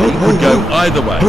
really could go either way.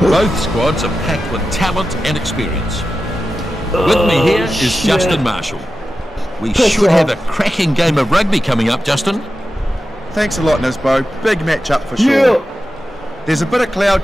Both squads are packed with talent and experience. With me here oh, is shit. Justin Marshall. We Piss should have a cracking game of rugby coming up, Justin. Thanks a lot, Nisbo. Big match up for sure. Yeah. There's a bit of cloud.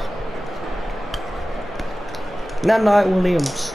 Nanai-Williams.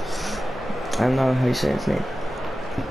I don't know how you say his name.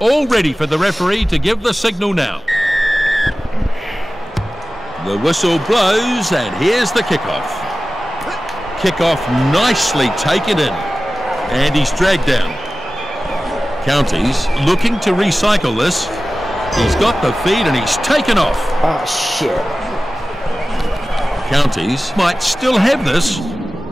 All ready for the referee to give the signal now. The whistle blows and here's the kickoff. Kickoff nicely taken in. And he's dragged down. Counties looking to recycle this. He's got the feed and he's taken off. Oh shit. Counties might still have this.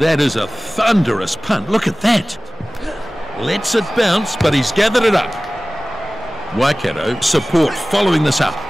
That is a thunderous punt. Look at that. Lets it bounce, but he's gathered it up. Waikato support following this up.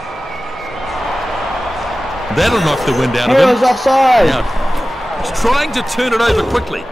That'll knock the wind out of He him. was offside. Now, he's trying to turn it over quickly.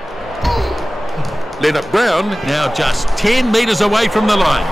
Leonard Brown now just 10 metres away from the line.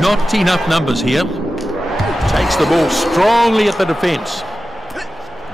Not enough numbers here. Takes the ball strongly at the defence.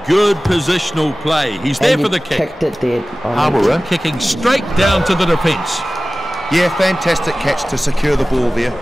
Good positional play. He's there And for he the kick. kicked it dead. on Harborough kicking straight down to the defence. Yeah, fantastic catch to secure the ball there.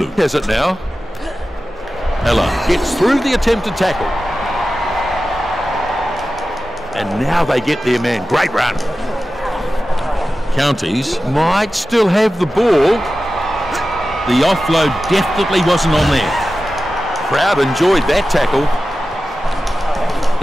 Hulu has it now. Ella gets through the attempted tackle. And now they get their man. Great run. Counties might still have the ball. The offload definitely wasn't on there. Crowd enjoyed that tackle.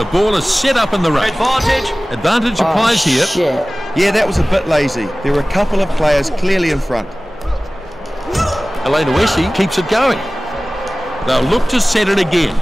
The ball is set up in the run. Advantage. Advantage Oh, applies here. Yeah, that was a bit lazy. There were a couple of players clearly in front. Elena Wessi keeps it going. They'll look to set it again.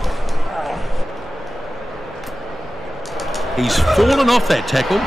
He's fallen off that tackle.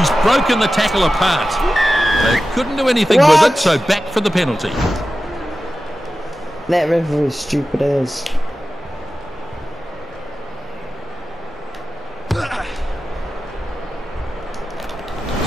He's broken the tackle apart. They couldn't do anything with it, so back for the penalty. That referee is stupid as.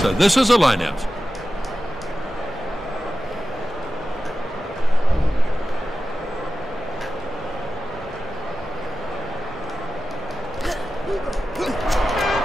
So this is a line out.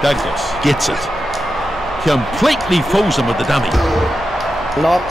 Douglas gets it. Completely fools him with the dummy.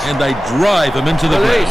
And they drive him into the ground.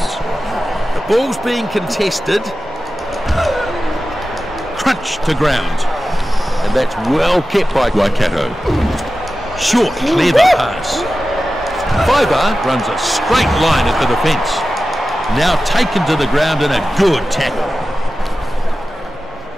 The ball's being contested. Crunch to ground. And that's well kept by Waikato. Short, clever pass. Fiver runs a straight line at the defence. Now taken to the ground in a good tackle.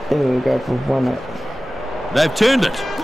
There we go for one. up. They've turned it.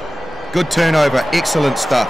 Good turnover. Excellent stuff.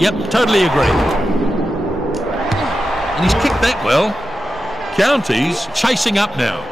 Yep, totally agree. And he's kicked that well. Counties chasing up now.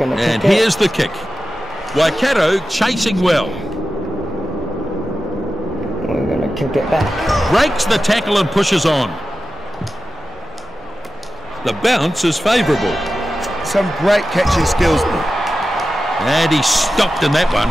And here's the kick. Waikato chasing well. We're gonna kick it back. Breaks the tackle and pushes on. The bounce is favourable. Some great catching skills. And he stopped in that one.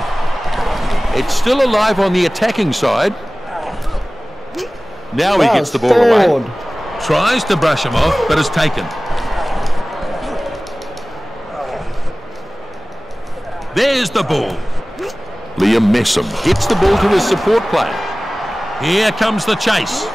It's still alive on the attacking side. Now he gets the ball away. Tries to brush him off, but is taken. There's the ball. Liam Messam gets the ball to his support player. Here comes the chase.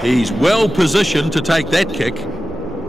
He's well positioned to take that kick.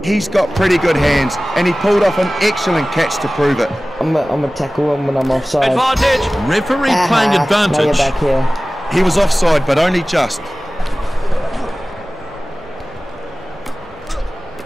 He's got pretty good hands, and he pulled off an excellent catch to prove it. I'm gonna I'm gonna tackle him when I'm offside. Advantage. Referee Ah, playing Now you're advantage. back here. He was offside, but only just.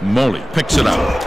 Molly picks it up.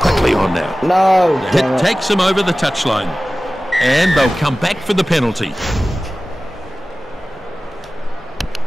Quickly on now. No. The hit it. takes him over the touchline. And they'll come back for the penalty.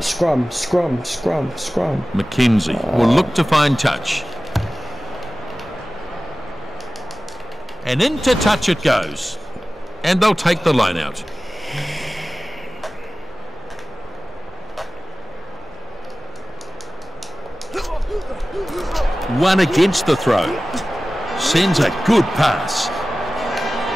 Scrum, scrum, scrum, scrum. McKenzie will look to find touch. And into touch it goes. And they'll take the line out. One against the throw. Sends a good pass.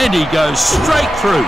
And he goes straight through.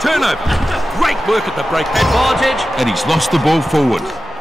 Turnover. Great work at the break. Advantage. And he's lost the ball forward.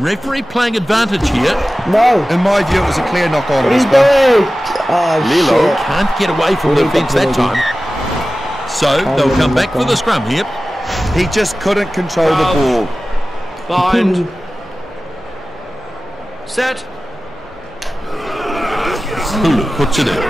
Referee playing advantage here. No. In my view, it was a clear knock on. What are you Lisbon. doing? Oh, Lilo shit. can't get away from We the need the defence that time. So they'll come back that for the scrum here. He just couldn't control the ball. Bind. Set. Hulu puts it in.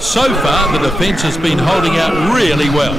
So far, the defence has been holding out really well.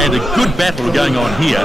And a good battle going on here.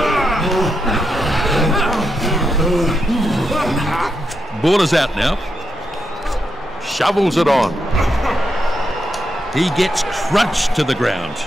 Ball is out now. Shovels it on. He gets crunched to the ground.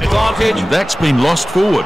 Advantage. That's been lost forward.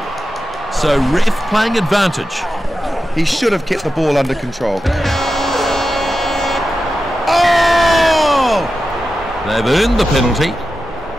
So ref playing advantage. He should have kept the ball under control. Oh! They've earned the penalty.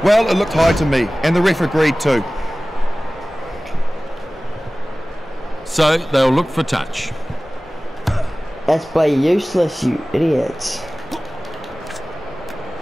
Well, it looked high to me, and the ref agreed too. So they'll look for touch. That's play useless, you idiots.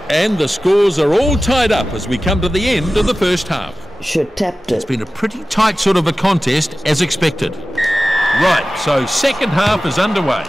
And the scores are all tied up as we come to the end of the first half. Should tapped it. It's been a pretty tight sort of a contest as expected. Right, so second half is underway.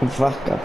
Fucker.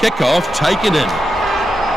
Kick-off, take it in.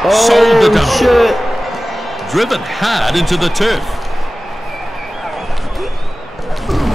Oh, Sold the dump. shit. Driven hard into the turf.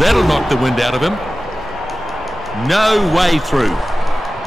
That'll knock the wind out of him. No way through.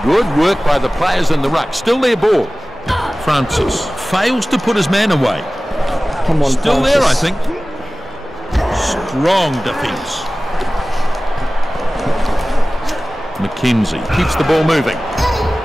Good work by the players in the ruck. Still their ball. Francis fails to put his man away. Come on, Still there, I think. Strong defence. McKenzie keeps the ball moving.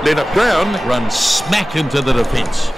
Leonard Brown runs smack into the defence.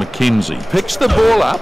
McKenzie picks the ball up.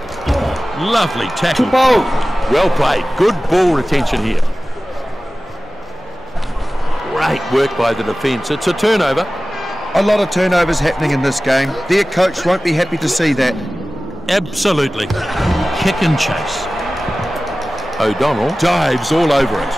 Lovely tackle. Ball. Well played. Good ball retention here. Great work by the defence. It's a turnover. A lot of turnovers happening in this game. Their coach won't be happy to see that. Absolutely. Kick and chase. O'Donnell dives all over it.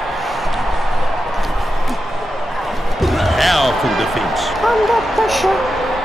Powerful defence. Under pressure.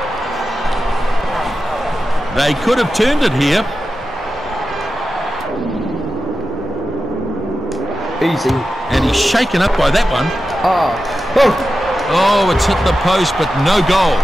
They could have turned it here. Easy. And he's shaken up by that one. Oh. Oh. Oh, it's hit the post, but no goal.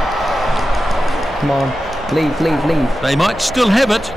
Come on. Leave, leave, leave. They might still have it.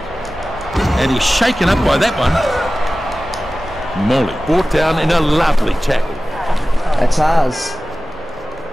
And he's shaken up by that one. Molly brought down in a lovely tackle. That's ours.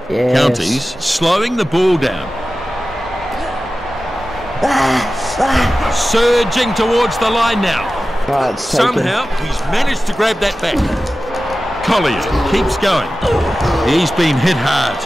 Yes. Counties slowing the ball down. Surging towards the line now. Right, it's taken. Somehow he's managed to grab that back. Collier keeps going. He's been hit hard.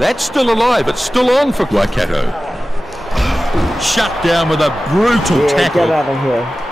That's still alive. It's still on for Waikato. Shut down with a brutal Yeah, tackle. get out of here.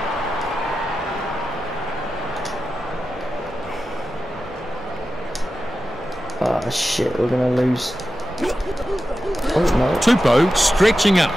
Oh shit, we're gonna lose. Oh no. Tupo stretching up.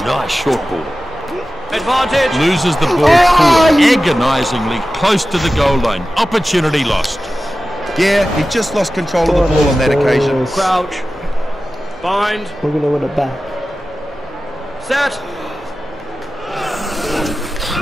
Nice short ball. Advantage. Loses the ball ah! Oh, forward, you- agonisingly close to the goal line. Opportunity lost. Yeah, he just lost control of the ball on that occasion. Crouch. Bind. We're gonna win it back. Set.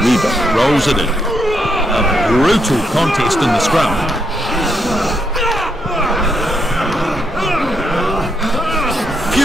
Weber rolls it in. A brutal contest in the scrum.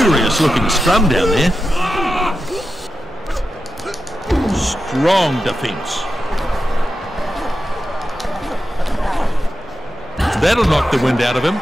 Furious looking scrum down there. Strong defence. That'll knock the wind out of him.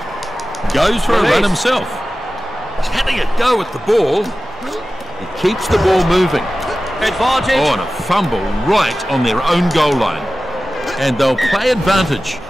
Goes for a run himself. He's having a go at the ball. He keeps the ball moving. Advantage. Oh, and a fumble right on their own goal line. And they'll play advantage.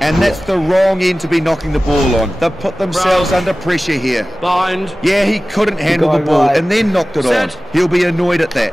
And that's the wrong end to be knocking the ball on. They've put themselves Brown. under pressure here. Bind. Yeah, he couldn't handle the ball right. and then knocked it Set. on. He'll be annoyed at that.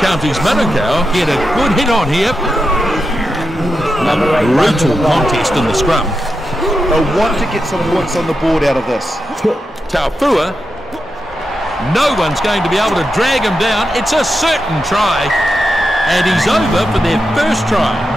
Counties Manukau get a good hit on here. Number eight, run to the Brutal contest in the scrum. They'll want to get some points on the board out of this. Taufua. No one's going to be able to drag him down. It's a certain try. And he's over for their first try.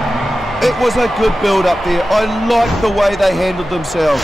It was a good build up there. I like the way they handled themselves.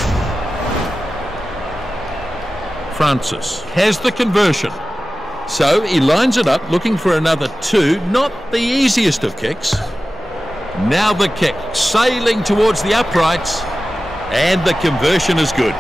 Francis has the conversion. So he lines it up, looking for another two. Not the easiest of kicks. Now the kick, sailing towards the uprights, and the conversion is good.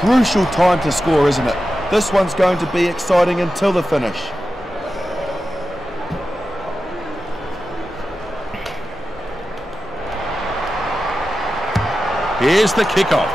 Crucial time to score, isn't it? This one's going to be exciting until the finish. Here's the kickoff.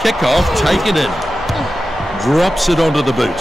Kickoff taken in. Drops it onto the boot.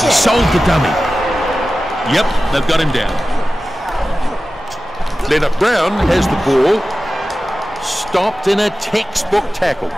He sold the dummy. Yep, they've got him down. Leonard Brown has the ball. Stopped in a textbook tackle.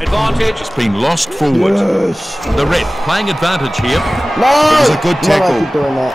Advantage. It's been lost forward. The ref playing advantage here. No! It was a good No, I tackle. keep doing that.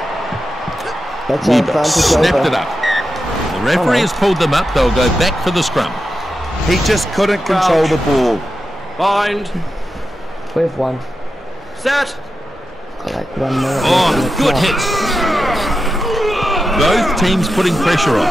That's our Weber snapped over. it up. The referee has pulled them up. They'll go back for the scrum. He just couldn't control the ball. Bind. We've won. Set. Got like one minute. left Oh, good clock. hits. Both teams putting pressure on.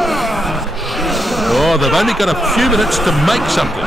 Oh, they've only got a few minutes to make something.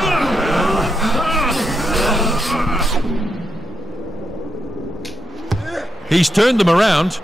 He's turned them around.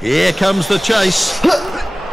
Here comes the chase.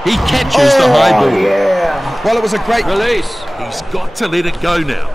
He catches the oh, high Oh, ball. yeah. Well, it was a great Release. He's got to let it go now.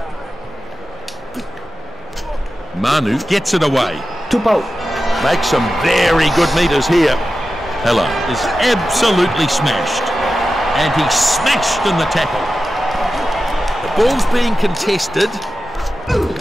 Manu gets it away. Tupo. Makes some very good meters here. Hella is absolutely smashed. And he's smashed in the tackle. The ball's being contested.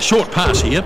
Short pass here.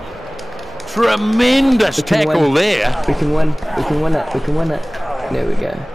Tremendous tackle win. there. We can win. We can win it. We can win it. There we go.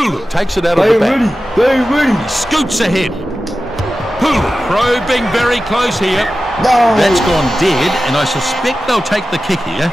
Pulu takes it out of the back. They ready. He scoots ahead. Pulu probing very close here. No. That's gone dead, and I suspect they'll take the kick here.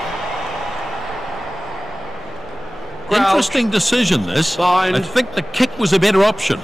Crouch. Interesting decision, this. Bind. I think the kick was a better option.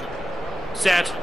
Set.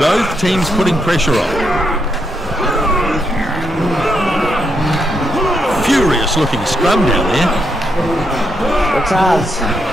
Both teams putting pressure on. Furious looking scrum down there. It's ours.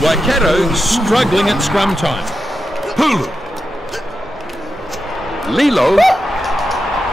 Waikato struggling at scrum time. Hulu. Lilo.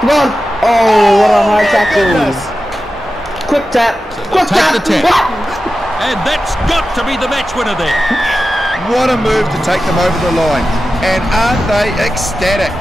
Come on. Oh, what a high tackle. Quick tap. Quick take tap. the tap. What? And that's got to be the match winner there. What a move to take them over the line. And aren't they ecstatic?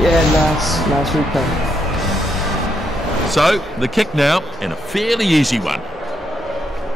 Yeah, nice. Nice replay. So, the kick now, and a fairly easy one.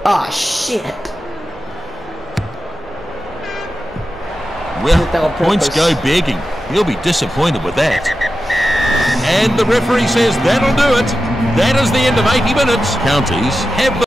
Ah, shit. Well, Hit that on points go begging. He'll be disappointed with that. And the referee says that'll do it. That is the end of 80 minutes. Counties have the